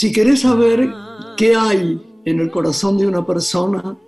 Si querés saber qué hay en el corazón de una persona,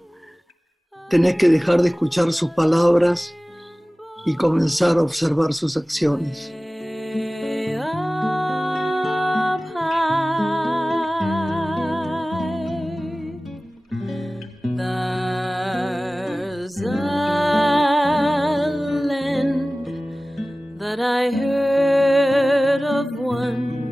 tenés que dejar de escuchar sus palabras y comenzar a observar sus acciones.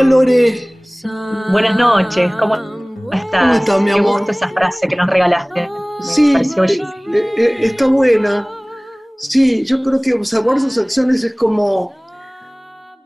Hola Lore. Buenas noches, ¿cómo estás? ¿Cómo mi amor? Qué gusto esa frase que nos regalaste. Sí, eh, eh, está buena. Sí, yo creo que observar sus acciones es como,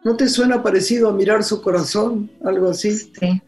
¿no te suena parecido a mirar su corazón? Algo así. Sí.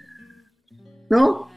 ¿No?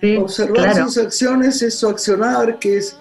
Sí, observar sus acciones es su accionar, que es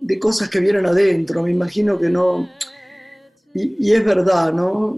de cosas que vienen adentro. Me imagino que no. Y, y es verdad, ¿no?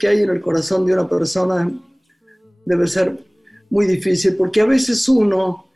Que hay en el corazón de una persona debe ser muy difícil, porque a veces uno,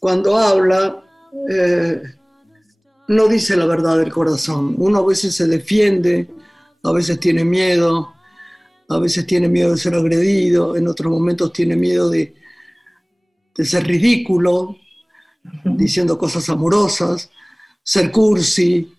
cuando habla, eh, no dice la verdad del corazón. Uno a veces se defiende, a veces tiene miedo, a veces tiene miedo de ser agredido, en otros momentos tiene miedo de, de ser ridículo, diciendo cosas amorosas, ser cursi,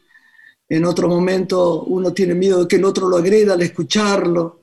en otro momento uno tiene miedo de que el otro lo agreda al escucharlo.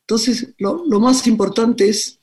Entonces, lo, más importante es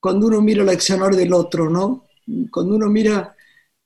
cuando uno mira el accionar del otro, ¿no? Cuando uno mira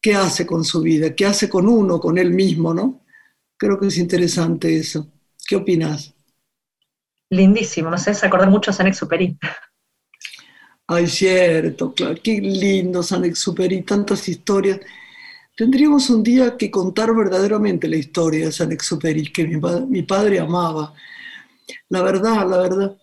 qué hace con su vida, qué hace con uno, con él mismo, ¿no? Creo que es interesante eso. ¿Qué opinas? Lindísimo, no sé, se acordar mucho a San Exuperi. Ay, cierto, claro, qué lindo San Exuperi, tantas historias. Tendríamos un día que contar verdaderamente la historia de San Exuperi, que mi, padre amaba. La verdad, la verdad,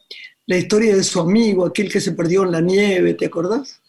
la historia de su amigo, aquel que se perdió en la nieve, ¿te acordás?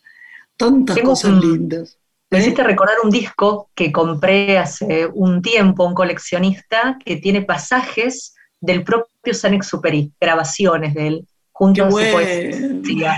Tantas cosas lindas. Me hiciste recordar un disco que compré hace un tiempo, un coleccionista, que tiene pasajes del propio San Exuperi, grabaciones de él, junto a su poesía.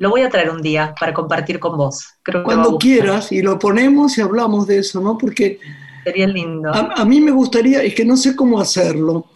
Lo voy a traer un día para compartir con vos. Cuando quieras y lo ponemos y hablamos de eso, ¿no? Porque sería lindo. A, mí me gustaría, es que no sé cómo hacerlo,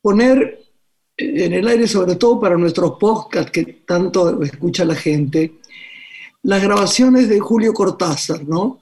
poner en el aire, sobre todo para nuestros podcasts que tanto escucha la gente, las grabaciones de Julio Cortázar, ¿no?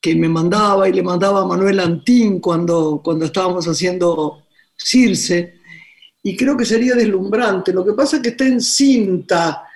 Que me mandaba y le mandaba a Manuel Antín cuando, cuando estábamos haciendo Circe. Y creo que sería deslumbrante. Lo que pasa es que está en cinta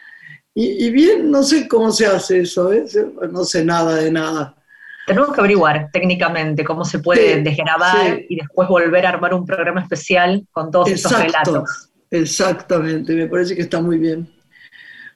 y, bien, no sé cómo se hace eso, ¿eh? no sé nada de nada. Tenemos que averiguar técnicamente cómo se puede desgrabar y después volver a armar un programa especial con todos estos relatos. Exactamente, me parece que está muy bien.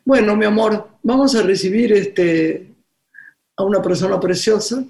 Bueno, mi amor, vamos a recibir este, a una persona preciosa,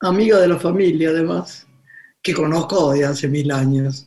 amiga de la familia además, que conozco de hace mil años.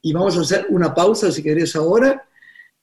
Y vamos a hacer una pausa, si querés, ahora,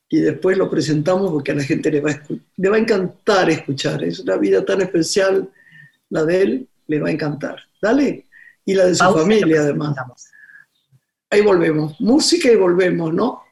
y después lo presentamos porque a la gente le va a, le va a encantar escuchar. Es una vida tan especial, la de él, le va a encantar. Dale. Y la de su familia, además. Ahí volvemos. Música y volvemos, ¿no?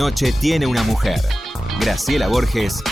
Noche tiene una mujer. Graciela Borges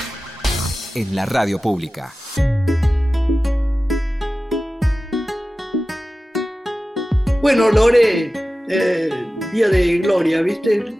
en la radio pública. Bueno, Lore, eh, día de gloria, ¿viste?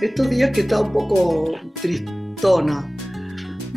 Estos días que está un poco tristona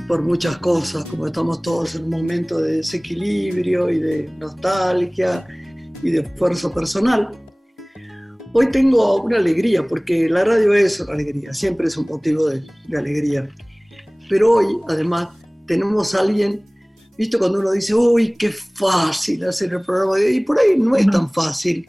por muchas cosas, como estamos todos en un momento de desequilibrio y de nostalgia y de esfuerzo personal. Hoy tengo una alegría, porque la radio es una alegría, siempre es un motivo de, de alegría. Pero hoy, además, tenemos a alguien, visto cuando uno dice, uy, qué fácil hacer el programa, y por ahí no es tan fácil,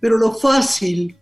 pero lo fácil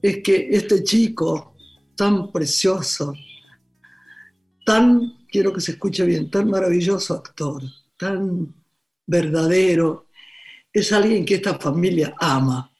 es que este chico tan precioso, tan, quiero que se escuche bien, tan maravilloso actor, tan verdadero, es alguien que esta familia ama.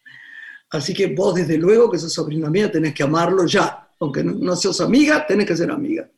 Así que vos, desde luego, que sos sobrina mía, tenés que amarlo ya. Aunque no, no seas amiga, tenés que ser amiga.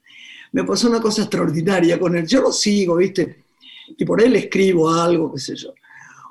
Me pasó una cosa extraordinaria con él. Yo lo sigo, ¿viste? Y por él escribo algo, qué sé yo.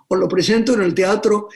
O lo presento en el teatro.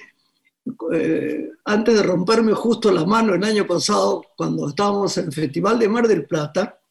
Eh, antes de romperme justo la mano el año pasado, cuando estábamos en el Festival de Mar del Plata,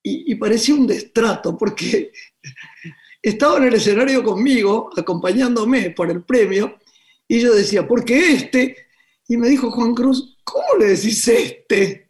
y, y parecía un destrato, porque estaba en el escenario conmigo, acompañándome por el premio, y yo decía, ¿por qué este? Y me dijo Juan Cruz, ¿cómo le decís este?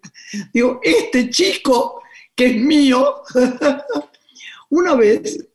Digo, este chico que es mío. Una vez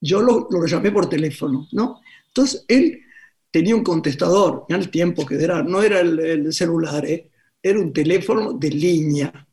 yo lo, llamé por teléfono, ¿no? Entonces él tenía un contestador, en el tiempo que era, no era el, el celular, ¿eh? era un teléfono de línea.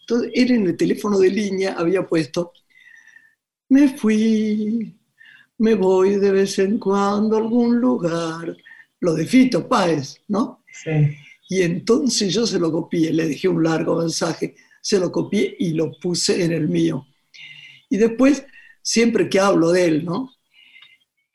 Entonces él en el teléfono de línea había puesto, me fui, me voy de vez en cuando a algún lugar, lo de Fito Páez, ¿no? Sí. Y entonces yo se lo copié, le dejé un largo mensaje, se lo copié y lo puse en el mío. Y después, siempre que hablo de él, ¿no?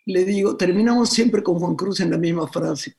Le digo, terminamos siempre con Juan Cruz en la misma frase.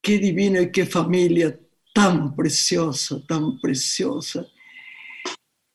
Qué divino y qué familia tan preciosa, tan preciosa.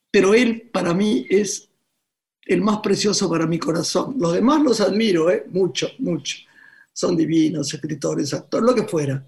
Pero él para mí es el más precioso para mi corazón. Los demás los admiro, ¿eh? mucho, mucho son divinos, escritores, actores, lo que fuera.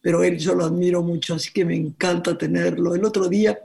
Pero él yo lo admiro mucho, así que me encanta tenerlo. El otro día,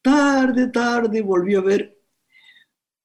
tarde, tarde, volví a ver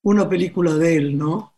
una película de él, ¿no?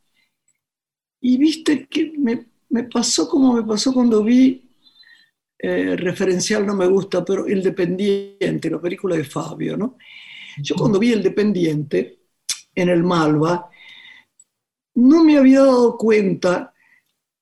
Y viste que me, me pasó como me pasó cuando vi, eh, referencial no me gusta, pero El Dependiente, la película de Fabio, ¿no? Yo cuando vi El Dependiente en el Malva, no me había dado cuenta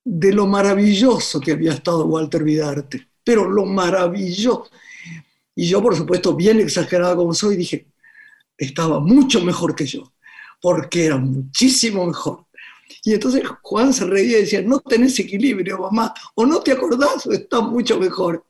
de lo maravilloso que había estado Walter Vidarte, pero lo maravilloso. Y yo, por supuesto, bien exagerada como soy, dije, estaba mucho mejor que yo, porque era muchísimo mejor. Y entonces Juan se reía y decía, no tenés equilibrio, mamá, o no te acordás, o está mucho mejor.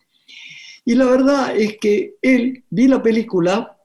Y la verdad es que él, vi la película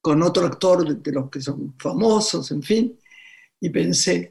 con otro actor de, de los que son famosos, en fin, y pensé,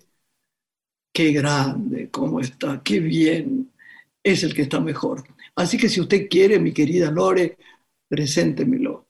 qué grande, cómo está, qué bien, es el que está mejor. Así que si usted quiere, mi querida Lore, preséntemelo.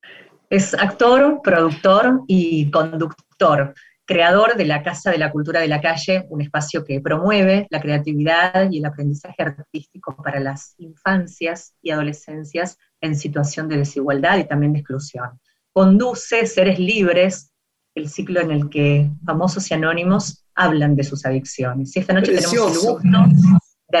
Es actor, productor y conductor, creador de la Casa de la Cultura de la Calle, un espacio que promueve la creatividad y el aprendizaje artístico para las infancias y adolescencias en situación de desigualdad y también de exclusión. Conduce Seres Libres, el ciclo en el que famosos y anónimos hablan de sus adicciones. Y esta noche Precioso. tenemos el gusto de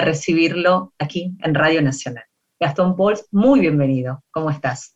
recibirlo aquí en Radio Nacional. Gastón Pols, muy bienvenido. ¿Cómo estás?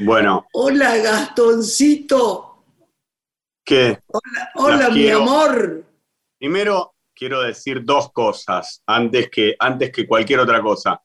Bueno. Hola, Gastoncito. ¿Qué? Hola, hola mi quiero. amor. Primero quiero decir dos cosas antes que, antes que cualquier otra cosa.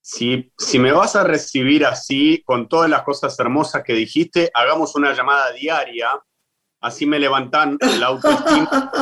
Si, si me vas a recibir así, con todas las cosas hermosas que dijiste, hagamos una llamada diaria, así me levantan la autoestima.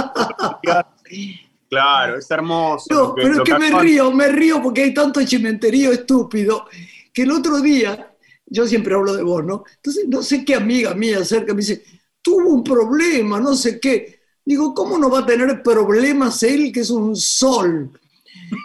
claro, es hermoso. No, pero es que me río, me río porque hay tanto chimenterío estúpido que el otro día, yo siempre hablo de vos, ¿no? Entonces, no sé qué amiga mía cerca me dice, tuvo un problema, no sé qué. Digo, ¿cómo no va a tener problemas él que es un sol?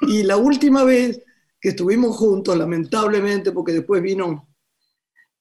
Y la última vez que estuvimos juntos, lamentablemente, porque después vino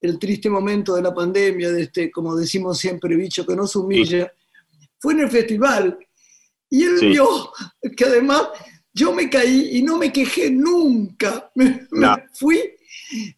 el triste momento de la pandemia, de este, como decimos siempre, bicho que no se humilla, fue en el festival. Y él Sí. vio que además yo me caí y no me quejé nunca. Me, fui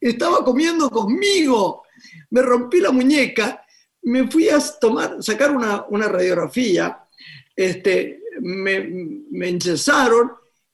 estaba comiendo conmigo. Me rompí la muñeca, me fui a tomar, sacar una, radiografía, este, me, me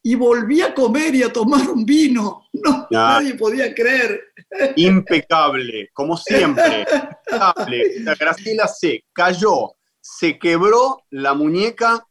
y volví a comer y a tomar un vino. No, nadie podía creer. Impecable, como siempre. Impecable. La Graciela se cayó, se quebró la muñeca,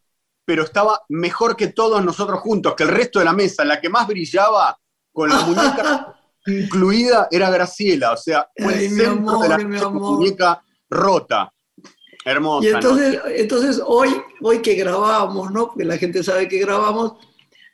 pero estaba mejor que todos nosotros juntos, que el resto de la mesa. La que más brillaba con la muñeca incluida era Graciela. O sea, fue el centro de la muñeca rota. Hermosa. Y entonces, entonces hoy, hoy que grabamos, ¿no? Porque la gente sabe que grabamos,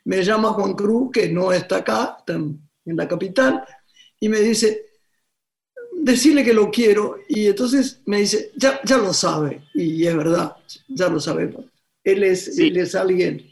me llama Juan Cruz, que no está acá, está en, la capital, y me dice, decirle que lo quiero. Y entonces me dice, ya, ya lo sabe, y es verdad, ya lo sabemos. Él es, él es alguien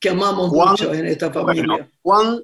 que amamos mucho en esta familia. Juan,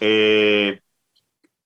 eh,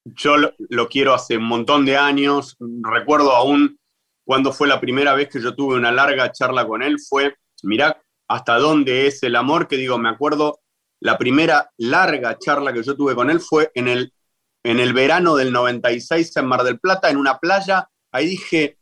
yo lo, lo, quiero hace un montón de años, recuerdo aún cuando fue la primera vez que yo tuve una larga charla con él, fue, mirá hasta dónde es el amor, que digo, me acuerdo, la primera larga charla que yo tuve con él fue en el, en el verano del 96 en Mar del Plata, en una playa, ahí dije,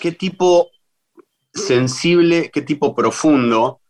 qué tipo sensible, qué tipo profundo.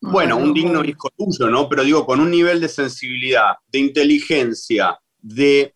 Bueno, un digno hijo tuyo, ¿no? Pero digo, con un nivel de sensibilidad, de inteligencia, de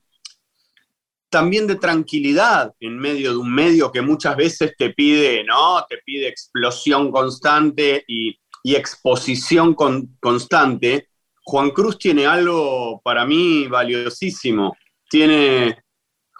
también de tranquilidad en medio de un medio que muchas veces te pide, ¿no? Te pide explosión constante y, y exposición constante, Juan Cruz tiene algo para mí valiosísimo. Tiene.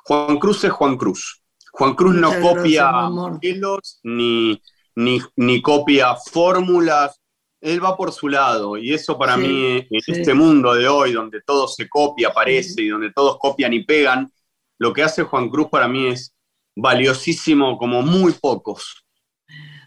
Juan Cruz es Juan Cruz. Juan Cruz no copia modelos ni, ni, copia fórmulas. Él va por su lado. Y eso para mí, en este mundo de hoy, donde todo se copia, aparece, y donde todos copian y pegan, lo que hace Juan Cruz para mí es valiosísimo como muy pocos.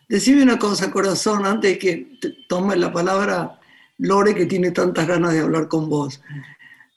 Decime una cosa, corazón, antes de que tome la palabra Lore, que tiene tantas ganas de hablar con vos.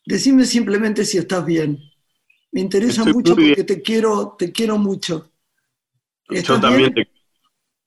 Decime simplemente si estás bien. Me interesa mucho porque te quiero, te quiero mucho. Yo también, te,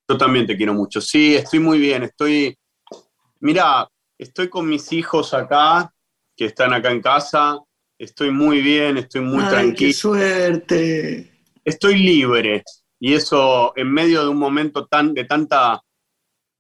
yo también te quiero mucho. Sí, estoy muy bien. Estoy, mira, estoy con mis hijos acá, que están acá en casa. Estoy muy bien, estoy muy Ay, tranquilo. ¡Qué suerte! Estoy libre. Y eso en medio de un momento tan, de, tanta,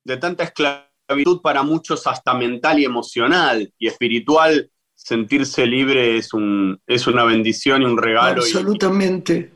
de tanta esclavitud para muchos, hasta mental y emocional y espiritual, sentirse libre es, un, es una bendición y un regalo. Absolutamente.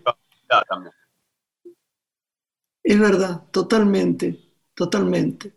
es verdad, totalmente, totalmente.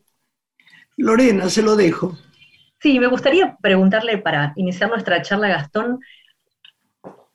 Lorena, se lo dejo. Sí, me gustaría preguntarle para iniciar nuestra charla, Gastón,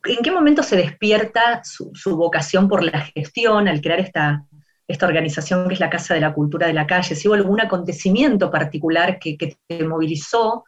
¿en qué momento se despierta su, vocación por la gestión al crear esta, esta organización que es la Casa de la Cultura de la Calle? ¿Si hubo algún acontecimiento particular que, te movilizó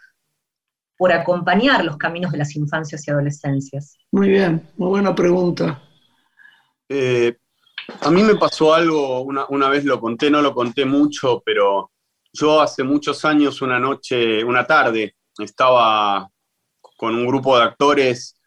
por acompañar los caminos de las infancias y adolescencias? Muy bien, muy buena pregunta. Eh, a mí me pasó algo, una, una, vez lo conté, no lo conté mucho, pero yo hace muchos años, una noche, una tarde, estaba con un grupo de actores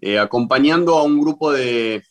eh, acompañando a un grupo de,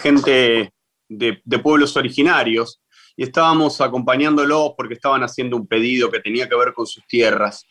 gente de, pueblos originarios y estábamos acompañándolos porque estaban haciendo un pedido que tenía que ver con sus tierras.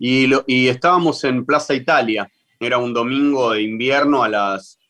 Y, y estábamos en Plaza Italia, era un domingo de invierno a las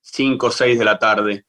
5 o 6 de la tarde.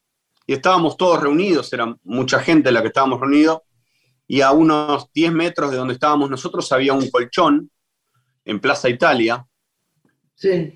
Y estábamos todos reunidos, era mucha gente la que estábamos reunidos, y a unos 10 metros de donde estábamos nosotros había un colchón en Plaza Italia,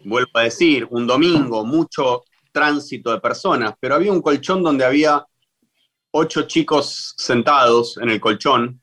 Vuelvo a decir, un domingo, mucho tránsito de personas, pero había un colchón donde había ocho chicos sentados en el colchón,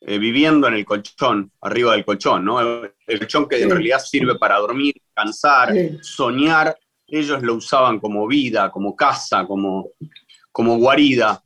eh, viviendo en el colchón, arriba del colchón, ¿no? El, colchón que en realidad sirve para dormir, cansar, soñar, ellos lo usaban como vida, como casa, como, como guarida.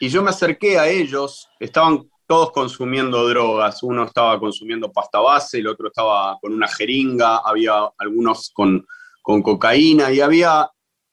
Y yo me acerqué a ellos, estaban todos consumiendo drogas. Uno estaba consumiendo pasta base, el otro estaba con una jeringa, había algunos con, cocaína y había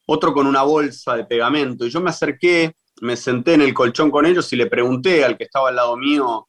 otro con una bolsa de pegamento. Y yo me acerqué, me senté en el colchón con ellos y le pregunté al que estaba al lado mío,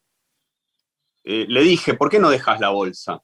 eh, le dije, ¿por qué no dejas la bolsa?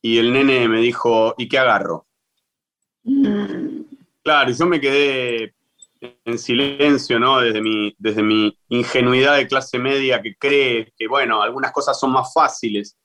Y el nene me dijo, ¿y qué agarro? Mm. Claro, y yo me quedé en silencio, ¿no? Desde mi, desde mi ingenuidad de clase media que cree que, bueno, algunas cosas son más fáciles.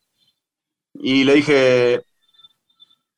Y le dije,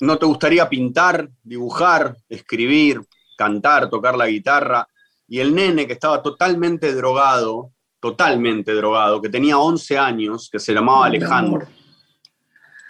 ¿no te gustaría pintar, dibujar, escribir, cantar, tocar la guitarra? Y el nene que estaba totalmente drogado, totalmente drogado, que tenía 11 años, que se llamaba Alejandro.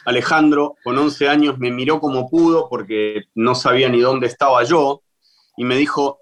Alejandro, con 11 años, me miró como pudo porque no sabía ni dónde estaba yo y me dijo,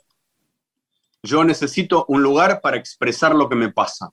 yo necesito un lugar para expresar lo que me pasa.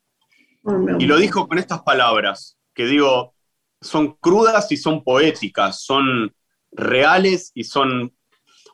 y lo dijo con estas palabras, que digo, son crudas y son poéticas, son reales y son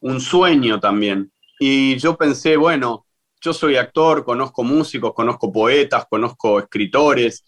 un sueño también. Y yo pensé, bueno, yo soy actor, conozco músicos, conozco poetas, conozco escritores,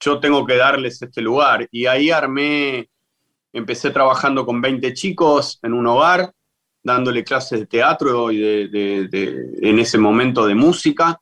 yo tengo que darles este lugar. Y ahí armé, empecé trabajando con 20 chicos en un hogar, dándole clases de teatro y de, en ese momento de música,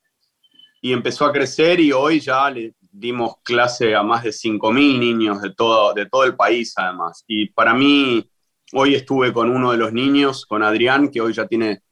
y empezó a crecer y hoy ya le dimos clase a más de 5.000 niños de todo, de todo el país además. Y para mí, hoy estuve con uno de los niños, con Adrián, que hoy ya tiene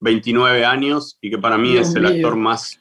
29 años y que para mí es el actor más,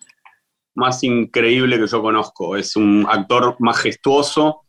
más increíble que yo conozco. Es un actor majestuoso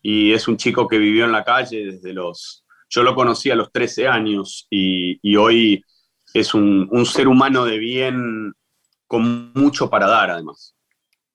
y es un chico que vivió en la calle desde los... Yo lo conocí a los 13 años y, y hoy es un, un, ser humano de bien con mucho para dar además.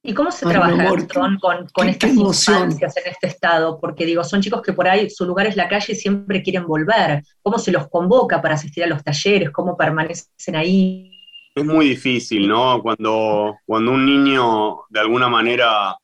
¿Y cómo se trabaja, con, con estas infancias en este estado? Porque digo, son chicos que por ahí su lugar es la calle y siempre quieren volver. ¿Cómo se los convoca para asistir a los talleres? ¿Cómo permanecen ahí? Es muy difícil, ¿no? Cuando, cuando un niño de alguna manera,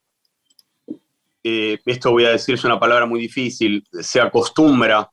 eh, esto voy a decir es una palabra muy difícil, se acostumbra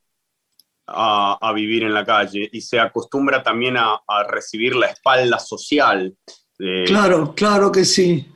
a, vivir en la calle y se acostumbra también a, recibir la espalda social. claro, claro que sí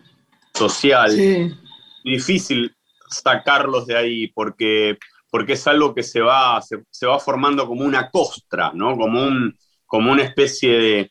social. Difícil sacarlos de ahí porque, porque es algo que se va, se, va formando como una costra, ¿no? Como, un, como una especie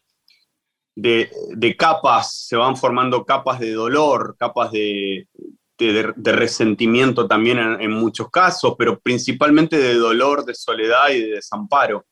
de, de, capas, se van formando capas de dolor, capas de, de, resentimiento también en, muchos casos, pero principalmente de dolor, de soledad y de desamparo.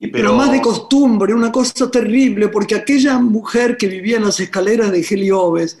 Pero, pero, más de costumbre, una cosa terrible, porque aquella mujer que vivía en las escaleras de Helioves,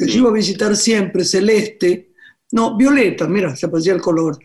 que yo iba a visitar siempre, celeste, no, violeta, mira, se parecía el color,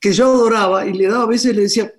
que yo adoraba y le daba a veces, le decía,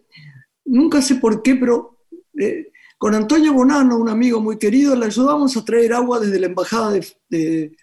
nunca sé por qué, pero eh, con Antonio Bonano, un amigo muy querido, le ayudamos a traer agua desde la embajada de,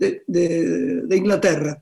de, Inglaterra.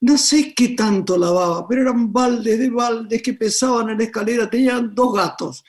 No sé qué tanto lavaba, pero eran baldes de baldes que pesaban en la escalera, tenían dos gatos.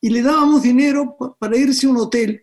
Y le dábamos dinero para irse a un hotel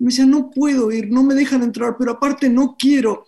me decían, no puedo ir, no me dejan entrar, pero aparte no quiero.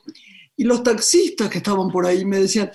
Y los taxistas que estaban por ahí me decían,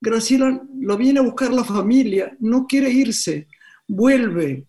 Graciela, lo viene a buscar la familia, no quiere irse, vuelve.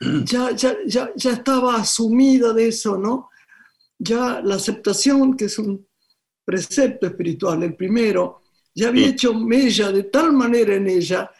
Ya, ya, ya, ya estaba asumida de eso, ¿no? Ya la aceptación, que es un precepto espiritual, el primero, ya había hecho mella de tal manera en ella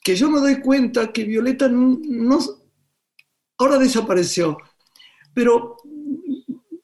que yo me doy cuenta que Violeta no, ahora desapareció, pero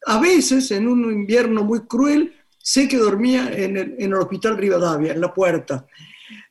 a veces, en un invierno muy cruel, sé que dormía en el, hospital Rivadavia, en la puerta.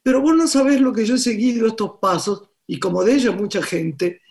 Pero vos no sabés lo que yo he seguido estos pasos, y como de ella mucha gente,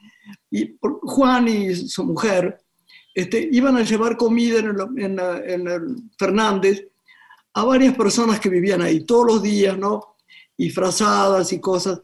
y Juan y su mujer este, iban a llevar comida en el, Fernández a varias personas que vivían ahí, todos los días, ¿no? Y frazadas y cosas.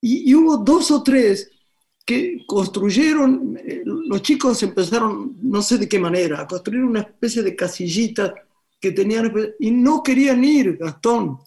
Y hubo dos o tres que construyeron, eh, los chicos empezaron, no sé de qué manera, a construir una especie de casillita que tenían, y no querían ir, Gastón,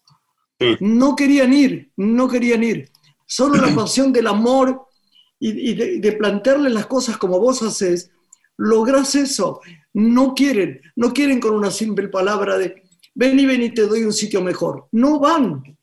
no querían ir, no querían ir. Solo la pasión del amor y, de, de, plantearles las cosas como vos haces, logras eso. No quieren, no quieren con una simple palabra de ven y ven y te doy un sitio mejor. No van.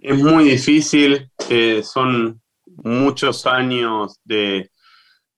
Es muy difícil, eh, son muchos años de...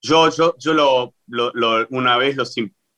Yo, yo, yo lo, lo, una vez lo,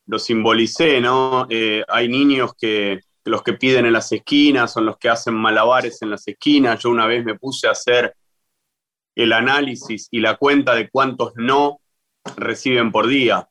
lo simbolicé, ¿no? Eh, hay niños que los que piden en las esquinas son los que hacen malabares en las esquinas. Yo una vez me puse a hacer el análisis y la cuenta de cuántos no reciben por día.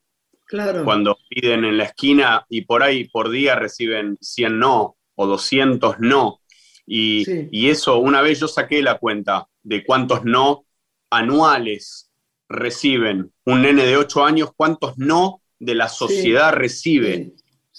Claro. Cuando piden en la esquina y por ahí por día reciben 100 no o 200 no. Y, y eso, una vez yo saqué la cuenta de cuántos no anuales reciben un nene de 8 años, cuántos no de la sociedad recibe.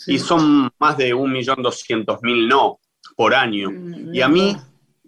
Y son más de 1.200.000 no por año. Mm, y a mí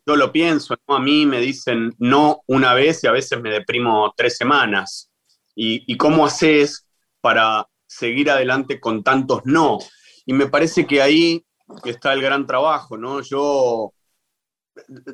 yo lo pienso, a mí me dicen no una vez y a veces me deprimo tres semanas. ¿Y, y cómo haces para seguir adelante con tantos no? Y me parece que ahí está el gran trabajo, ¿no? Yo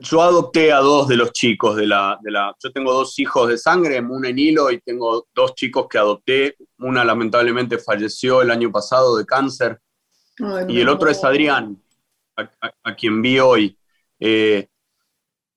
yo adopté a dos de los chicos de la, de la, Yo tengo dos hijos de sangre, una en hilo, y tengo dos chicos que adopté. Una lamentablemente falleció el año pasado de cáncer. y el otro es Adrián, a, quien vi hoy. Eh,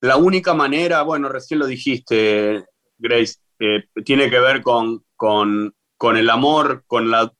la única manera, bueno, recién lo dijiste, Grace, eh, tiene que ver con, con, con el amor, con, la,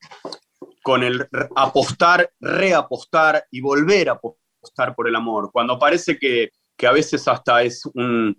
con el apostar, reapostar y volver a apostar apostar por el amor, cuando parece que, a veces hasta es un,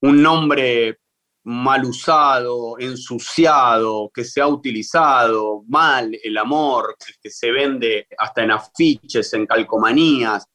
nombre mal usado, ensuciado, que se ha utilizado mal el amor, que se vende hasta en afiches, en calcomanías.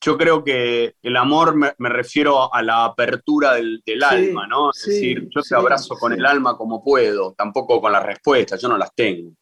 Yo creo que el amor me, refiero a la apertura del, alma, ¿no? Es decir, yo te abrazo con el alma como puedo, tampoco con las respuestas, yo no las tengo.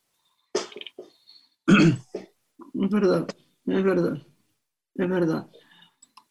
Es verdad, es verdad es verdad.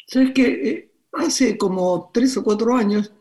Sabes que eh, hace como tres o cuatro años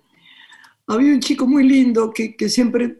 había un chico muy lindo que, siempre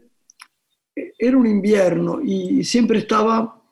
eh, era un invierno y siempre estaba,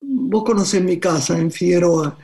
vos conocés mi casa en Figueroa,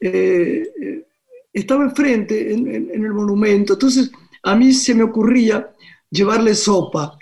eh, estaba enfrente en, en, el monumento, entonces a mí se me ocurría llevarle sopa,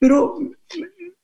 pero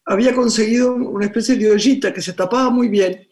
había conseguido una especie de ollita que se tapaba muy bien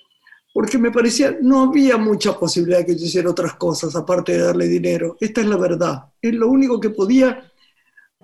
porque me parecía, no había mucha posibilidad que yo hiciera otras cosas aparte de darle dinero. Esta es la verdad. Es lo único que podía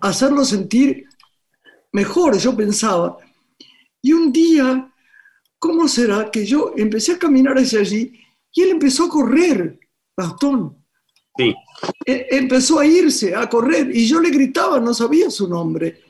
hacerlo sentir mejor, yo pensaba. Y un día, ¿cómo será que yo empecé a caminar hacia allí y él empezó a correr, Gastón? Sí. E, empezó a irse, a correr, y yo le gritaba, no sabía su nombre.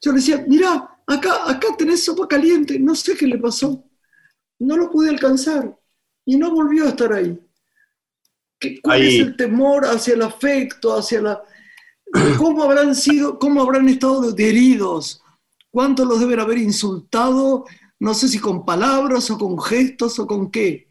Yo le decía, mira, acá, acá tenés sopa caliente, no sé qué le pasó no lo pude alcanzar y no volvió a estar ahí. ¿Cuál es el temor hacia el afecto, hacia la... ¿Cómo habrán sido, cómo habrán estado heridos? ¿Cuánto los deben haber insultado? No sé si con palabras o con gestos o con qué,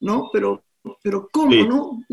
¿no? Pero, pero ¿cómo, no?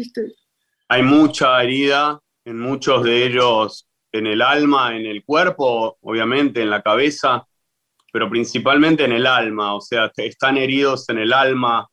Hay mucha herida en muchos de ellos, en el alma, en el cuerpo, obviamente, en la cabeza pero principalmente en el alma, o sea, están heridos en el alma.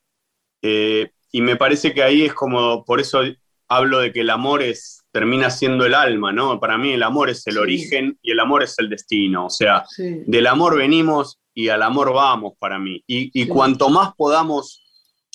Eh, y me parece que ahí es como, por eso hablo de que el amor es, termina siendo el alma, ¿no? Para mí el amor es el origen y el amor es el destino, o sea, del amor venimos y al amor vamos para mí. Y, cuanto más podamos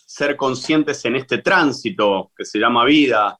ser conscientes en este tránsito que se llama vida,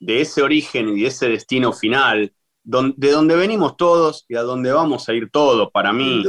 de ese origen y de ese destino final, de donde venimos todos y a donde vamos a ir todos, para mí.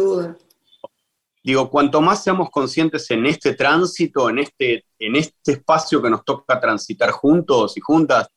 Digo, cuanto más seamos conscientes en este tránsito, en este, en este espacio que nos toca transitar juntos y juntas,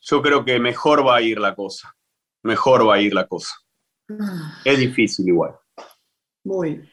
yo creo que mejor va a ir la cosa. Mejor va a ir la cosa. Ah. Es difícil igual. Muy.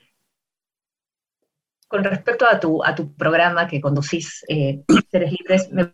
Con respecto a tu, a tu programa que conducís, eh, Seres Libres, me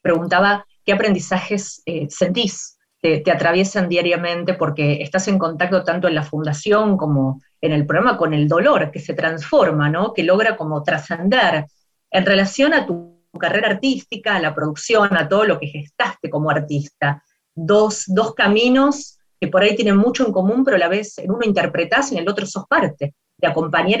preguntaba qué aprendizajes eh, sentís te, atraviesan diariamente porque estás en contacto tanto en la fundación como en el programa con el dolor que se transforma, ¿no? que logra como trascender en relación a tu carrera artística, a la producción, a todo lo que gestaste como artista. Dos, dos caminos que por ahí tienen mucho en común, pero a la vez en uno interpretás y en el otro sos parte de acompañar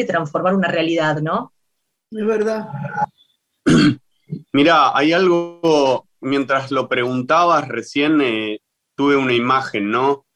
y transformar una realidad, ¿no? Es verdad. Mira, hay algo, mientras lo preguntabas recién, eh, tuve una imagen, ¿no?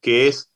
Que es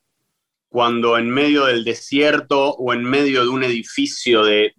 cuando en medio del desierto o en medio de un edificio de,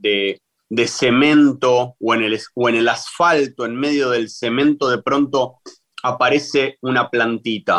cemento o en, el, asfalto, en medio del cemento, de pronto aparece una plantita,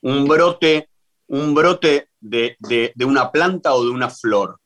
un brote, un brote de, una planta o de una flor.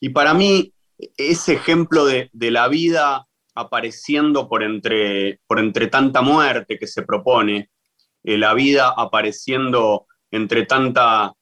Y para mí, ese ejemplo de, la vida apareciendo por entre tanta muerte que se propone, eh, la vida apareciendo entre tanta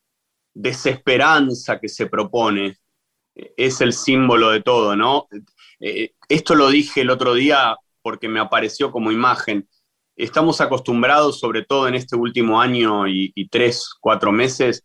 desesperanza que se propone, eh, es el símbolo de todo, ¿no? Eh, esto lo dije el otro día porque me apareció como imagen. Estamos acostumbrados, sobre todo en este último año y, tres, cuatro meses,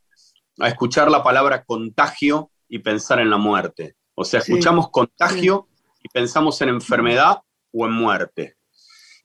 a escuchar la palabra contagio y pensar en la muerte. O sea, escuchamos contagio y pensamos en enfermedad o en muerte.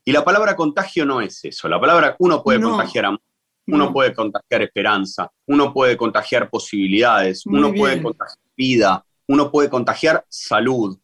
Y la palabra contagio no es eso. La palabra uno puede contagiar amor, uno puede contagiar esperanza, uno puede contagiar posibilidades, uno puede contagiar vida, uno puede contagiar salud.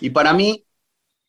Y para mí,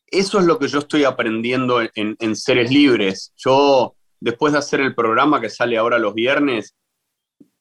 eso es lo que yo estoy aprendiendo en, Seres Libres. Yo, después de hacer el programa que sale ahora los viernes,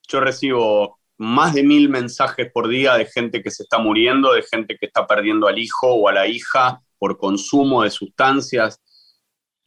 yo recibo más de mil mensajes por día de gente que se está muriendo, de gente que está perdiendo al hijo o a la hija por consumo de sustancias.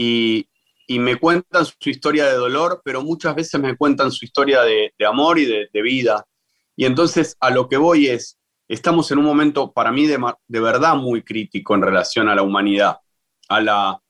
Y, me cuentan su historia de dolor, pero muchas veces me cuentan su historia de, amor y de, vida. Y entonces a lo que voy es, estamos en un momento para mí de, verdad muy crítico en relación a la humanidad, a la,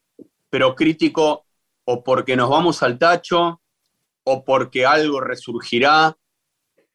pero crítico o porque nos vamos al tacho o porque algo resurgirá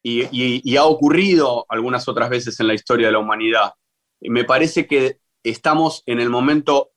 y, ha ocurrido algunas otras veces en la historia de la humanidad. Me parece que estamos en el momento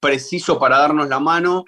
preciso para darnos la mano,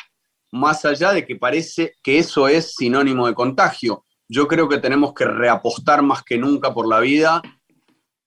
más allá de que parece que eso es sinónimo de contagio. Yo creo que tenemos que reapostar más que nunca por la vida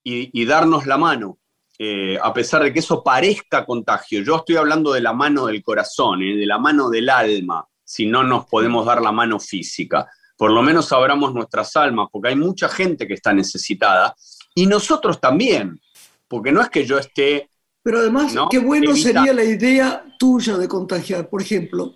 y, darnos la mano, eh, a pesar de que eso parezca contagio. Yo estoy hablando de la mano del corazón, eh, de la mano del alma, si no nos podemos dar la mano física. Por lo menos abramos nuestras almas, porque hay mucha gente que está necesitada y nosotros también, porque no es que yo esté... Pero además, qué bueno sería la idea tuya de contagiar. Por ejemplo,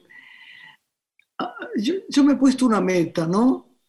ah, yo me he puesto una meta, ¿no?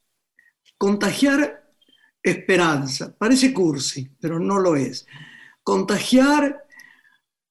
Contagiar esperanza. Parece cursi, pero no lo es. Contagiar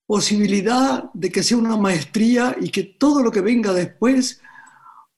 posibilidad de que sea una maestría y que todo lo que venga después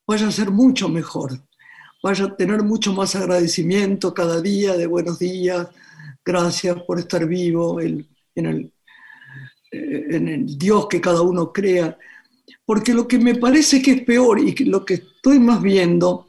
vaya a ser mucho mejor, vaya a tener mucho más agradecimiento cada día de buenos días, gracias por estar vivo en, el, en el Dios que cada uno crea. Porque lo que me parece que es peor y lo que estoy más viendo,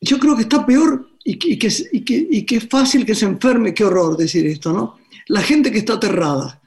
yo creo que está peor y que, y, que, es fácil que se enferme, qué horror decir esto, ¿no? La gente que está aterrada.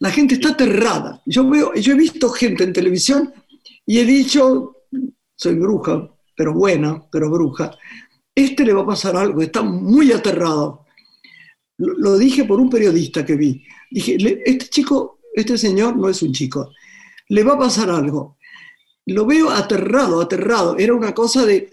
La gente está aterrada. Yo, veo, yo he visto gente en televisión y he dicho, soy bruja, pero buena, pero bruja, este le va a pasar algo, está muy aterrado. Lo, lo dije por un periodista que vi. Dije, este chico, este señor no es un chico, le va a pasar algo. Lo veo aterrado, aterrado. Era una cosa de,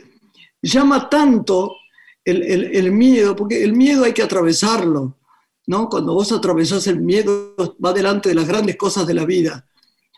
llama tanto el, miedo, porque el miedo hay que atravesarlo, ¿no? Cuando vos atravesás el miedo, va delante de las grandes cosas de la vida.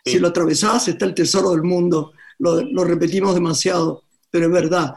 Si lo atravesás, está el tesoro del mundo. Lo, lo, repetimos demasiado, pero es verdad.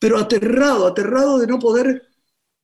Pero aterrado, aterrado de no poder.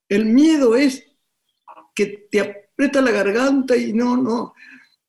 El miedo es que te aprieta la garganta y no, no,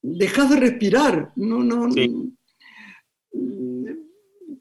dejas de respirar. No, no.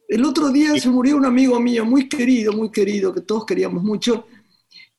El otro día se murió un amigo mío, muy querido, muy querido, que todos queríamos mucho,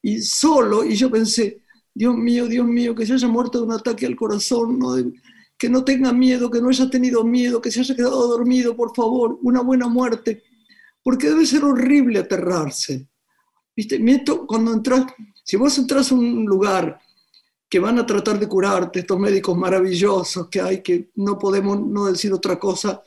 y solo, y yo pensé, Dios mío, Dios mío, que se haya muerto de un ataque al corazón, que no tenga miedo, que no haya tenido miedo, que se haya quedado dormido, por favor, una buena muerte, porque debe ser horrible aterrarse. ¿Viste? Cuando entras, si vos entras a un lugar que van a tratar de curarte, estos médicos maravillosos que hay, que no podemos no decir otra cosa,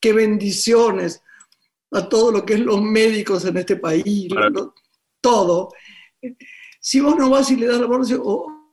qué bendiciones a todo lo que es los médicos en este país, todo. Si vos no vas y le das la mano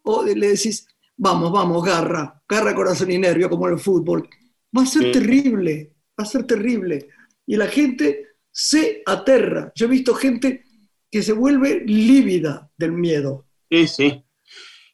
o, le decís, vamos, vamos, garra, garra, corazón y nervio, como en el fútbol, va a ser terrible, va a ser terrible. Y la gente se aterra. Yo he visto gente que se vuelve lívida del miedo. Sí, sí.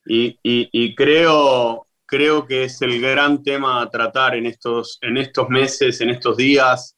Y, y, creo, creo que es el gran tema a tratar en estos, en estos meses, en estos días,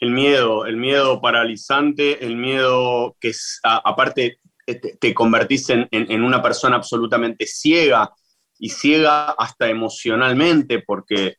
el miedo, el miedo paralizante, el miedo que es, aparte te, convertís en, una persona absolutamente ciega y ciega hasta emocionalmente porque,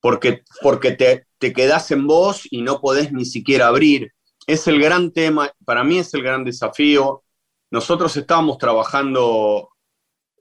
porque, porque te, te quedás en vos y no podés ni siquiera abrir. Es el gran tema, para mí es el gran desafío. Nosotros estábamos trabajando,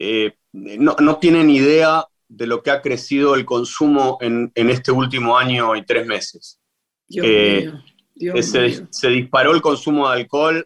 eh, no, no, tienen idea de lo que ha crecido el consumo en, en este último año y tres meses. Eh, se, disparó el consumo de alcohol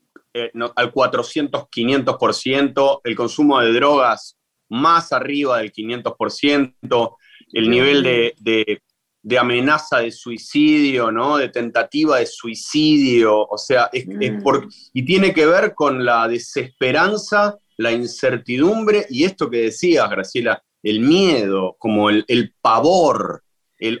eh, al 400, 500%, el consumo de drogas más arriba del 500%, el nivel de, amenaza de suicidio, ¿no? de tentativa de suicidio, o sea, mm. y tiene que ver con la desesperanza, la incertidumbre y esto que decías, Graciela, el miedo, como el, pavor, el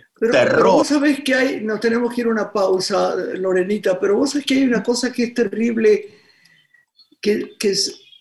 terror. Pero vos sabés que hay, nos tenemos que ir a una pausa, Lorenita, pero vos sabés que hay una cosa que es terrible, que, que,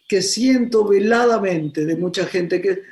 que siento veladamente de mucha gente, que,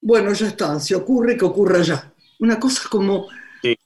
bueno, ya está, si ocurre, que ocurra ya. Una cosa como,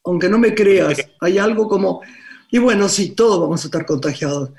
aunque no me creas, hay algo como, y bueno, sí, todos vamos a estar contagiados.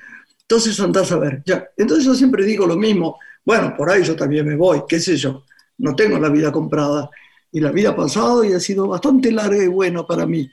Entonces andás a ver, ya. Entonces yo siempre digo lo mismo, bueno, por ahí yo también me voy, qué sé yo, no tengo la vida comprada. Y la vida ha pasado y ha sido bastante larga y buena para mí.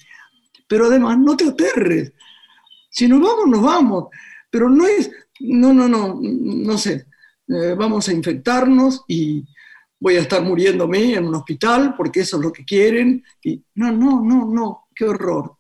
Pero además, no te aterres. Si nos vamos, nos vamos. Pero no es, no, no, no, no sé. Eh, vamos a infectarnos y voy a estar muriéndome en un hospital porque eso es lo que quieren. Y no, no, no, no, qué horror.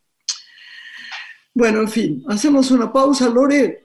Bueno, en fin, hacemos una pausa, Lore.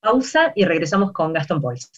Pausa y regresamos con Gastón Pols.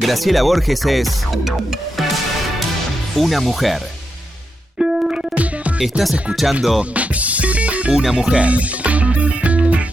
Graciela Borges es una mujer. Estás escuchando Una mujer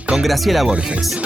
con Graciela Borges.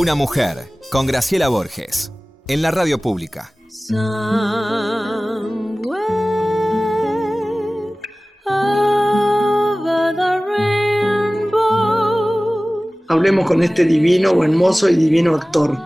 Una mujer con Graciela Borges en la radio pública. Hablemos con este divino, buen mozo y divino actor.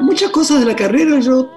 muchas cosas de la carrera yo,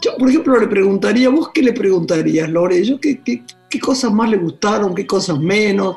yo, por ejemplo, le preguntaría, ¿vos qué le preguntarías, Lore? Yo, ¿qué, qué, qué cosas más le gustaron, qué cosas menos?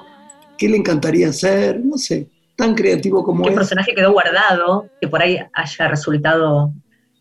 ¿Qué le encantaría hacer? No sé tan creativo como ¿Qué personaje quedó guardado, que por ahí haya resultado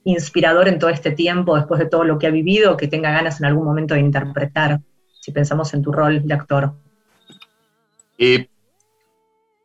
inspirador en todo este tiempo, después de todo lo que ha vivido, que tenga ganas en algún momento de interpretar, si pensamos en tu rol de actor?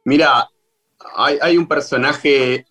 mira, hay, un personaje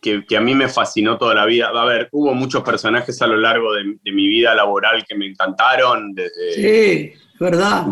que, a mí me fascinó toda la vida. A ver, hubo muchos personajes a lo largo de, mi vida laboral que me encantaron. Desde, sí, verdad.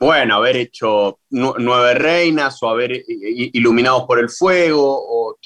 Bueno, haber hecho Nueve Reinas o haber Iluminados por el Fuego o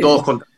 Todos contra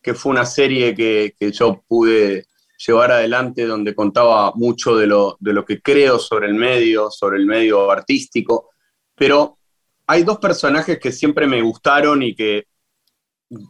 que fue una serie que, yo pude llevar adelante donde contaba mucho de lo, de lo que creo sobre el medio, sobre el medio artístico, pero hay dos personajes que siempre me gustaron y que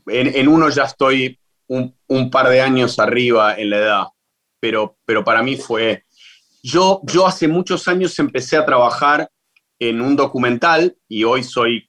en, uno ya estoy un, par de años arriba en la edad, pero, pero para mí fue... Yo, yo hace muchos años empecé a trabajar en un documental y hoy soy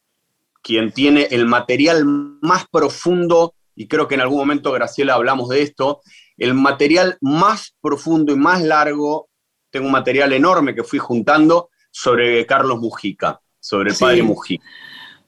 quien tiene el material más profundo y creo que en algún momento, Graciela, hablamos de esto, el material más profundo y más largo, tengo un material enorme que fui juntando sobre Carlos Mujica, sobre el padre Mujica.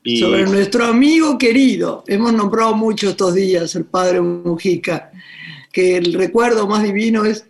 Y... Sobre nuestro amigo querido, hemos nombrado mucho estos días el padre Mujica, que el recuerdo más divino es,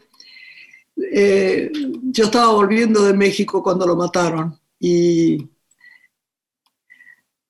eh, yo estaba volviendo de México cuando lo mataron y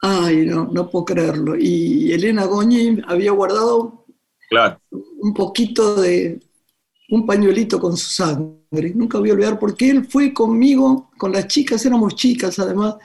Ay, no, no puedo creerlo. Y Elena Goñi había guardado un poquito de un pañuelito con su sangre. Nunca voy a olvidar porque él fue conmigo, con las chicas, éramos chicas además.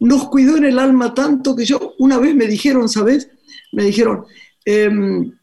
Nos cuidó en el alma tanto que yo, una vez me dijeron, ¿sabes? Me dijeron, em,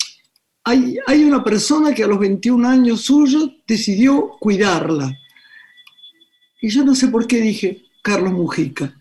hay, hay una persona que a los 21 años suyos decidió cuidarla. Y yo no sé por qué dije, Carlos Mujica.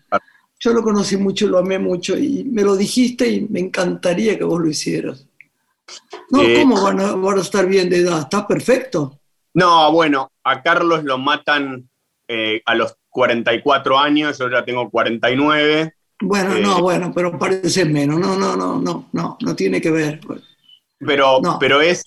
Yo lo conocí mucho, lo amé mucho y me lo dijiste y me encantaría que vos lo hicieras. No, eh, ¿cómo van a, estar bien de edad? Está perfecto. No, bueno, a Carlos lo matan eh, a los 44 años, yo ya tengo 49. Bueno, no, eh, bueno, pero parece menos. No, no, no, no, no, no tiene que ver. Pero, pero es,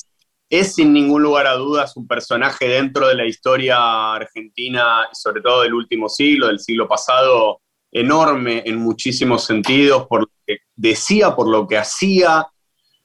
es sin ningún lugar a dudas un personaje dentro de la historia argentina, sobre todo del último siglo, del siglo pasado, enorme en muchísimos sentidos, por lo que decía, por lo que hacía,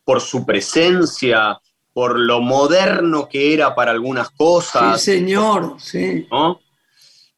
por su presencia, por lo moderno que era para algunas cosas. Sí, señor, sí.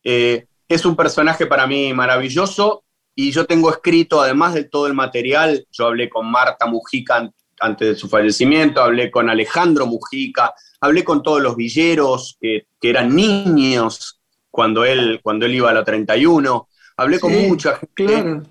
Eh, es un personaje para mí maravilloso y yo tengo escrito, además de todo el material, yo hablé con Marta Mujica antes de su fallecimiento, hablé con Alejandro Mujica, hablé con todos los villeros que, eran niños cuando él, cuando él iba a la 31, hablé con mucha gente.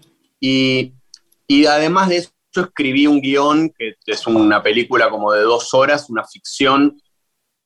Y, además de eso, escribí un guion que es una película como de dos horas, una ficción,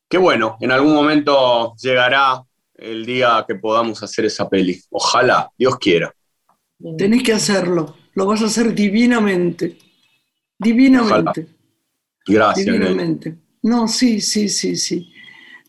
que bueno, en algún momento llegará el día que podamos hacer esa peli. Ojalá, Dios quiera. Tenés que hacerlo, lo vas a hacer divinamente. Divinamente. Gracias. Divinamente. No, sí, sí, sí, sí.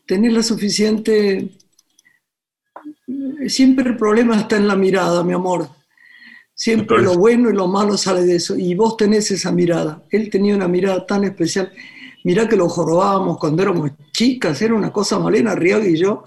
Tenés la suficiente siempre el problema está en la mirada, mi amor. Siempre lo bueno y lo malo sale de eso. Y vos tenés esa mirada. Él tenía una mirada tan especial. Mirá que lo jorobábamos cuando éramos chicas, era una cosa Malena Riaga y yo.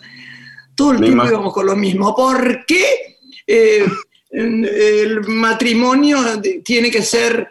Todo el tiempo íbamos con lo mismo. ¿Por qué eh, el matrimonio tiene que ser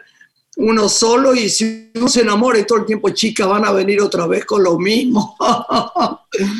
uno solo y si uno se enamora y todo el tiempo chicas van a venir otra vez con lo mismo.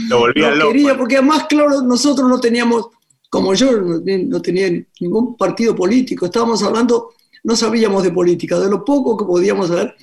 Lo volvía no quería, porque además, claro, nosotros no teníamos, como yo, no tenía ningún partido político, estábamos hablando, no sabíamos de política, de lo poco que podíamos saber,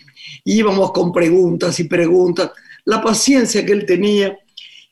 íbamos con preguntas y preguntas, la paciencia que él tenía.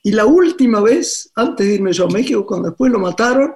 Y la última vez, antes de irme yo a México, cuando después lo mataron,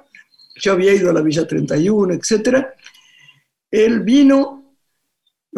yo había ido a la Villa 31, etcétera, él vino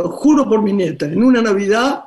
lo juro por mi nieta, en una Navidad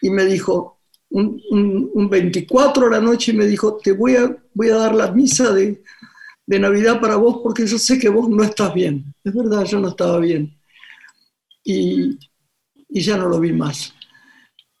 y me dijo, un, 24 de la noche y me dijo, te voy a, voy a dar la misa de, Navidad para vos porque yo sé que vos no estás bien. Es verdad, yo no estaba bien. Y, y ya no lo vi más.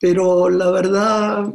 Pero la verdad,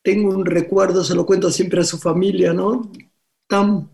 tengo un recuerdo, se lo cuento siempre a su familia, ¿no? Tan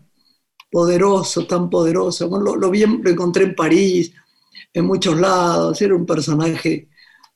poderoso, tan poderoso. lo, vi, lo encontré en París, en muchos lados, era un personaje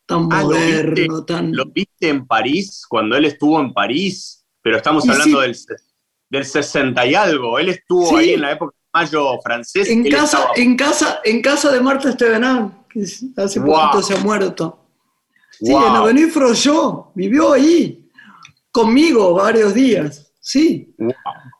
tan ah, moderno, tan... ¿Lo viste en París, cuando él estuvo en París? Pero estamos hablando del, del 60 y algo, él estuvo ahí en la época de mayo francés. En casa, en, casa, en casa de Marta Estevenán, que hace poquito se ha muerto. Sí, en Avenue Froyot, vivió ahí conmigo varios días, sí.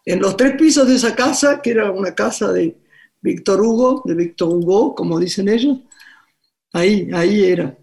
En los tres pisos de esa casa, que era una casa de Víctor Hugo, de Víctor Hugo, como dicen ellos, ahí, ahí era.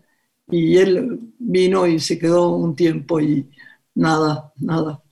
Y él vino y se quedó un tiempo y nada, nada.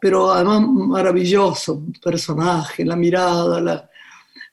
Pero además maravilloso personaje, la mirada,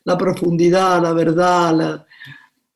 la, profundidad, la verdad,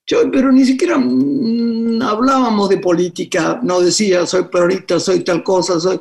Yo, pero ni siquiera mm, hablábamos de política, no decía soy peronista, soy tal cosa, soy...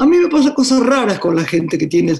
A mí me pasa cosas raras con la gente que tiene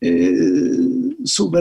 eh, su,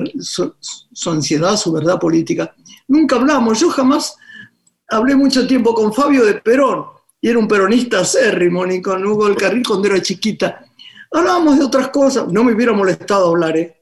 ansiedad, su verdad política. Nunca hablamos, yo jamás hablé mucho tiempo con Fabio de Perón, y era un peronista acérrimo, ni con Hugo del Carril cuando era chiquita. Hablábamos de otras cosas, no me hubiera molestado hablar, ¿eh?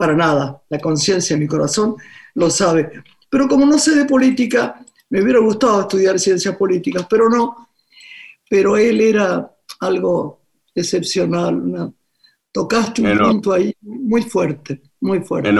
para nada, la conciencia de mi corazón lo sabe. Pero como no sé de política, me hubiera gustado estudiar ciencias políticas, pero no. Pero él era algo excepcional. Tocaste un punto ahí muy fuerte, muy fuerte.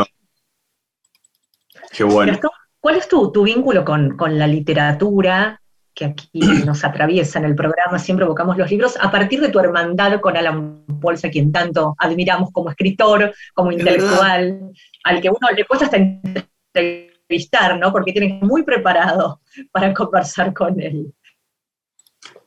Qué bueno. ¿Cuál es tu, vínculo con, la literatura que aquí nos atraviesa en el programa? Siempre evocamos los libros a partir de tu hermandad con Alan Pauls, a quien tanto admiramos como escritor, como intelectual, al que uno le cuesta hasta entrevistar, ¿no? Porque tiene muy preparado para conversar con él.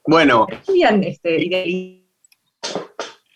Bueno. Este,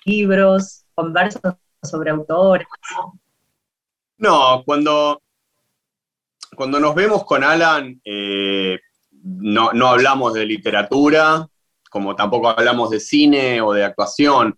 libros, conversas sobre autores. No, cuando, cuando nos vemos con Alan, eh, no, hablamos de literatura, como tampoco hablamos de cine o de actuación.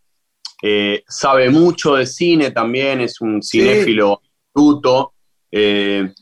Eh, sabe mucho de cine también, es un cinéfilo tuto, eh,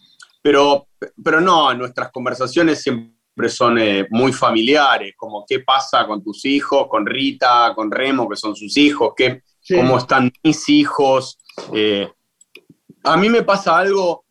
pero, pero no, nuestras conversaciones siempre son eh, muy familiares, como qué pasa con tus hijos, con Rita, con Remo, que son sus hijos, qué, cómo están mis hijos. Eh, a mí me pasa algo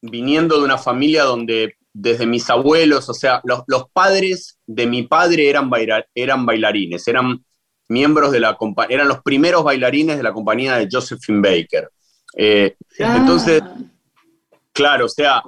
viniendo de una familia donde desde mis abuelos, o sea, los, padres de mi padre eran, eran bailarines, eran miembros de la eran los primeros bailarines de la compañía de Josephine Baker. Eh, ah. Entonces, claro, o sea,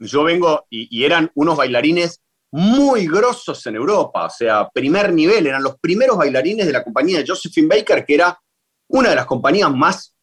yo vengo y, eran unos bailarines muy grosos en Europa, o sea, primer nivel, eran los primeros bailarines de la compañía de Josephine Baker, que era una de las compañías más,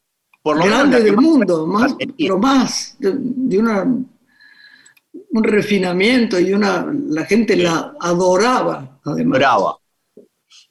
por lo del mundo, más, pero más, de, una, un refinamiento y una, la gente la adoraba, Adoraba.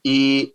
Y,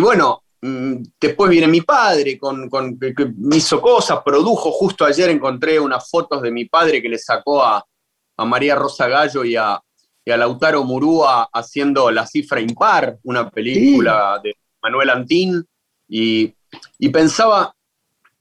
bueno, mm, después viene mi padre, con, con, que me hizo cosas, produjo, justo ayer encontré unas fotos de mi padre que le sacó a, a María Rosa Gallo y a, y a Lautaro Murúa haciendo La Cifra Impar, una película de Manuel Antín, y, pensaba,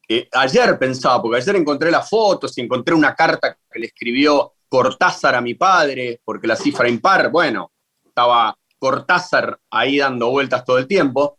eh, ayer pensaba, porque ayer encontré las fotos y encontré una carta que le escribió Cortázar a mi padre, porque La Cifra Impar, bueno, estaba Cortázar ahí dando vueltas todo el tiempo,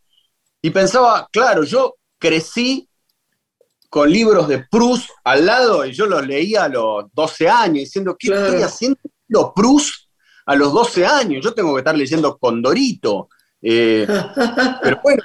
y pensaba, claro, yo crecí con libros de Proust al lado y yo los leía a los 12 años, diciendo, ¿qué estoy haciendo? Proust a los 12 años, yo tengo que estar leyendo Condorito. Eh, pero bueno,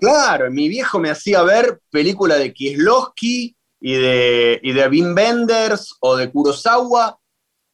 claro, mi viejo me hacía ver películas de Kieslowski y de, y de Wim Wenders o de Kurosawa,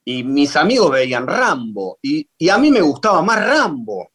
y mis amigos veían Rambo, y, y a mí me gustaba más Rambo.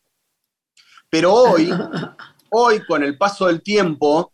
Pero hoy, hoy con el paso del tiempo,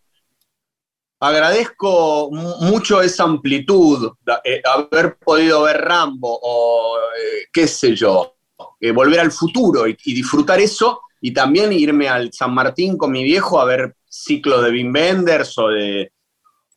agradezco mucho esa amplitud, eh, haber podido ver Rambo o eh, qué sé yo, eh, volver al futuro y, disfrutar eso y también irme al San Martín con mi viejo a ver ciclos de Wim Wenders o de,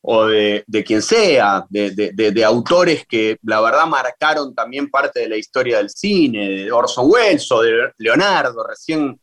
o de, quien sea, de, autores que la verdad marcaron también parte de la historia del cine, de Orson Welles o de Leonardo, recién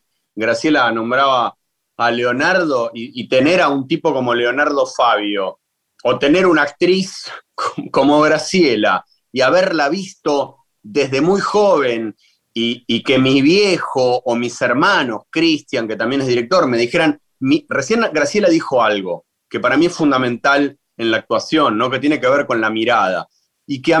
Graciela nombraba a Leonardo y, tener a un tipo como Leonardo Fabio, o tener una actriz como Graciela y haberla visto desde muy joven y, que mi viejo o mis hermanos, Cristian, que también es director, me dijeran, recién Graciela dijo algo que para mí es fundamental en la actuación, ¿no? que tiene que ver con la mirada, y que a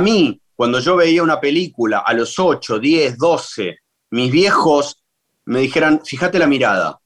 mí, cuando yo veía una película a los 8, 10, 12, mis viejos me dijeran, fíjate la mirada,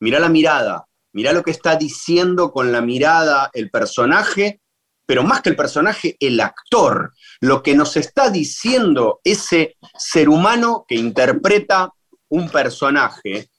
mira la mirada, mira lo que está diciendo con la mirada el personaje, pero más que el personaje, el actor, lo que nos está diciendo ese ser humano que interpreta un personaje.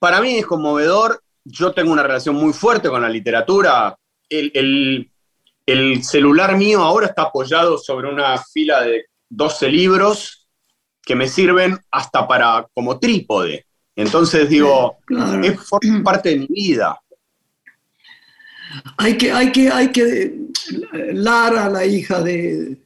Para mí es conmovedor, yo tengo una relación muy fuerte con la literatura, el, el celular mío ahora está apoyado sobre una fila de 12 libros que me sirven hasta para como trípode. Entonces digo, es parte de mi vida. Hay que, hay que, hay que, Lara, la hija de,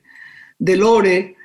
de Lore,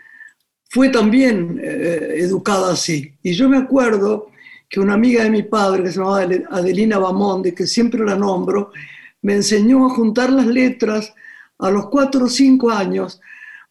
fue también eh, educada así. Y yo me acuerdo que una amiga de mi padre, que se llamaba Adelina Bamonde, que siempre la nombro, me enseñó a juntar las letras a los cuatro o cinco años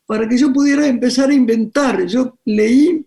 para que yo pudiera empezar a inventar. Yo leí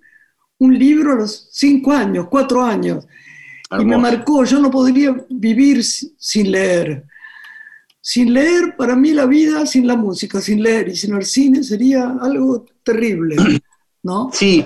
un libro a los cinco años, cuatro años, y me marcó, yo no podría vivir sin leer. Sin leer, para mí la vida sin la música, sin leer y sin el cine sería algo terrible, ¿no? Sí,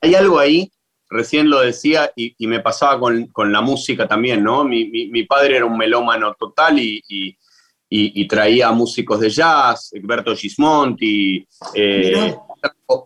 hay algo ahí, recién lo decía y, me pasaba con, la música también, ¿no? Mi, padre era un melómano total y, y, traía músicos de jazz, Egberto Gismonti, eh,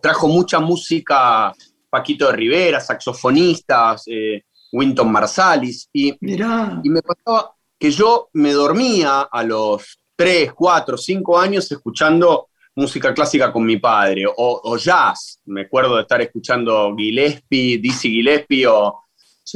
trajo, mucha música Paquito de Rivera, saxofonistas, eh, Winton Marsalis, y, y me pasaba que yo me dormía a los 3, 4, 5 años escuchando música clásica con mi padre, o, jazz, me acuerdo de estar escuchando Gillespie, Dizzy Gillespie, o,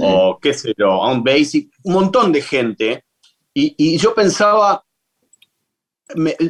o qué sé yo, un Basic, un montón de gente, y, y yo pensaba,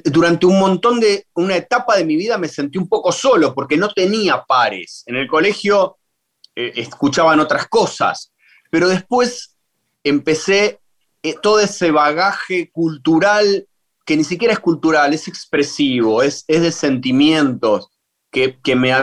durante un montón de, una etapa de mi vida me sentí un poco solo porque no tenía pares. En el colegio eh, escuchaban otras cosas, pero después empecé eh, todo ese bagaje cultural, que ni siquiera es cultural, es expresivo, es, es de sentimientos, que, me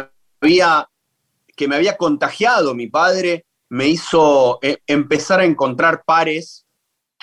había, que me había contagiado. Mi padre, me hizo eh, empezar a encontrar pares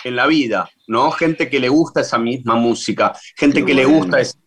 en la vida, ¿no? Gente que le gusta esa misma música, gente que le gusta esa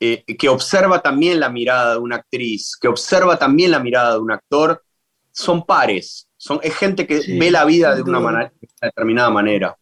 eh, que observa también la mirada de una actriz, que observa también la mirada de un actor, son pares, son, es gente que ve la vida de una, manera, determinada manera.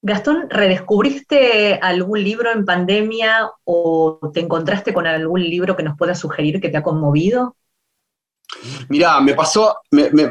Gastón, ¿redescubriste algún libro en pandemia o te encontraste con algún libro que nos pueda sugerir que te ha conmovido? Mirá, me pasó,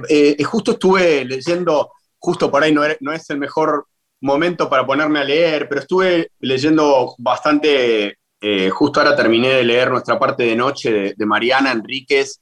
eh, justo estuve leyendo justo por ahí no, es el mejor momento para ponerme a leer, pero estuve leyendo bastante, eh, justo ahora terminé de leer nuestra parte de noche de, Mariana Enríquez.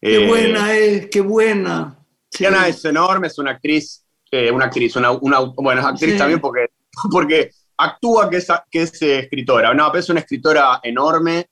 Qué eh, buena es, qué buena. Mariana es enorme, es una actriz, eh, una actriz, una, bueno, es actriz también porque, porque actúa que es, que es escritora. No, pero es una escritora enorme.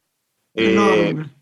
enorme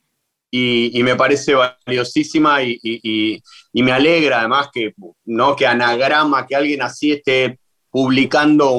y, me parece valiosísima y, me alegra además que, ¿no? que Anagrama, que alguien así esté publicando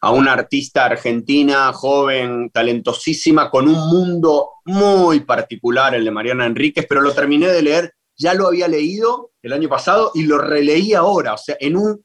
a una artista argentina, joven, talentosísima, con un mundo muy particular, el de Mariana Enríquez, pero lo terminé de leer, ya lo había leído el año pasado y lo releí ahora, o sea, en, un,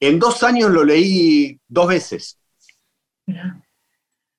en dos años lo leí dos veces.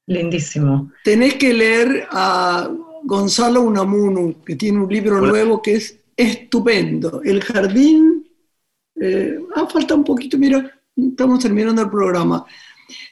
Lindísimo. Tenés que leer a Gonzalo Unamuno, que tiene un libro nuevo que es estupendo. El jardín, eh, ah, falta un poquito, mira, estamos terminando el programa.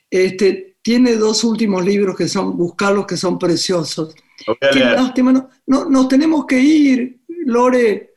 Este, tiene dos últimos libros que son, buscarlos, que son preciosos. Qué lástima, no, no, nos tenemos que ir, Lore.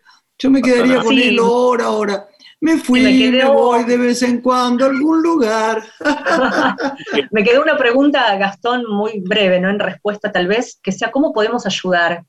Yo me quedaría con él hora, ahora. Me fui, me, me, voy de vez en cuando a algún lugar. me quedó una pregunta, Gastón, muy breve, ¿no? En respuesta tal vez, que sea cómo podemos ayudar,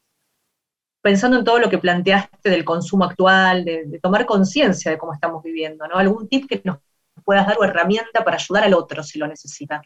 pensando en todo lo que planteaste del consumo actual, de, tomar conciencia de cómo estamos viviendo, ¿no? ¿Algún tip que nos puedas dar o herramienta para ayudar al otro si lo necesita?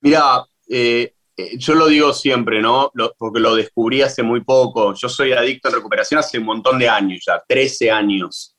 Mira, eh, eh, yo lo digo siempre, ¿no? porque lo descubrí hace muy poco. Yo soy adicto a recuperación hace un montón de años ya, 13 años.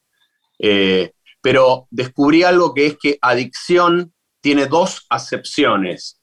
Eh, pero descubrí algo que es que adicción tiene dos acepciones.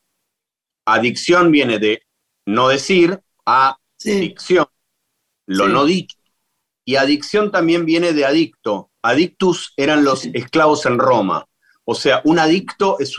Adicción viene de no decir a dicción, lo no dicho. y adicción también viene de adicto. Adictus eran los esclavos en Roma. O sea, un adicto es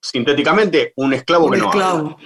sintéticamente un esclavo que no habla.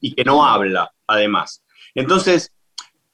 Y que no habla, además. Entonces,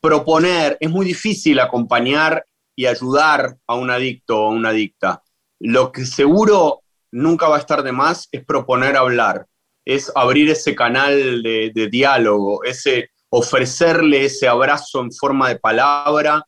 proponer, es muy difícil acompañar y ayudar a un adicto o a una adicta. Lo que seguro nunca va a estar de más es proponer hablar, es abrir ese canal de, de diálogo, ese ofrecerle ese abrazo en forma de palabra,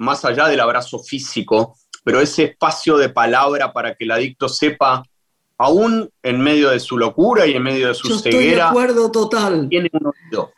más allá del abrazo físico, pero ese espacio de palabra para que el adicto sepa, aún en medio de su locura y en medio de su Yo ceguera, estoy de acuerdo total. Tiene un oído.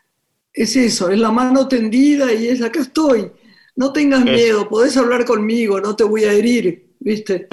Es eso, es la mano tendida y es acá estoy. No tengas miedo, podés hablar conmigo, no te voy a herir, ¿viste?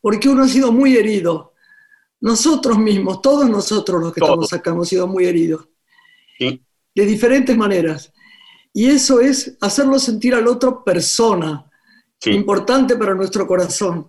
Porque uno ha sido muy herido. Nosotros mismos, todos nosotros los que estamos acá hemos sido muy heridos. Sí de diferentes maneras. Y eso es hacerlo sentir al otro persona, importante para nuestro corazón.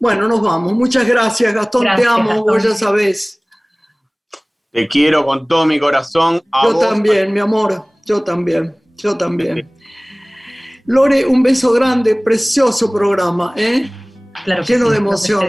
Bueno, nos vamos. Muchas gracias, Gastón. te amo, vos ya sabés. Te quiero con todo mi corazón. yo también, mi amor. Yo también. Yo también. Lore, un beso grande, precioso programa, ¿eh? Lleno de emoción.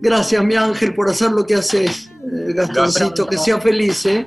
Gracias, mi ángel, por hacer lo que haces, eh, Gastoncito. Que sea feliz, ¿eh?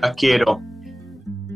Las quiero.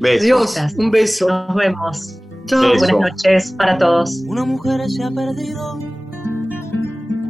Adiós, un beso. Nos vemos. Buenas noches para todos. Una mujer se ha perdido.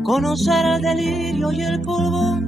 Conocer el delirio y el polvo.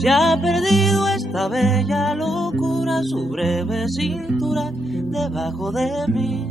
Se ha perdido esta bella locura, su breve cintura debajo de mí.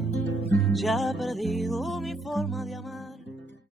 Se ha perdido mi forma de amar.